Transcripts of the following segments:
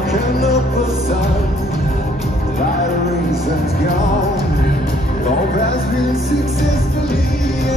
locking up the sun. Light of reason's gone All has been successfully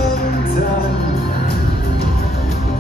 undone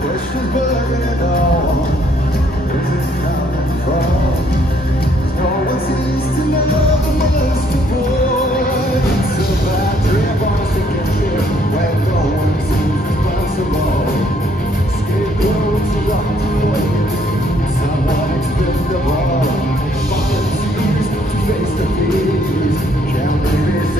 Questions burning it all. Where's it coming from? No one seems to know the most important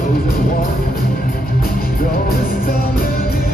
Show the one, show the summer.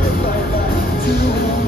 life back to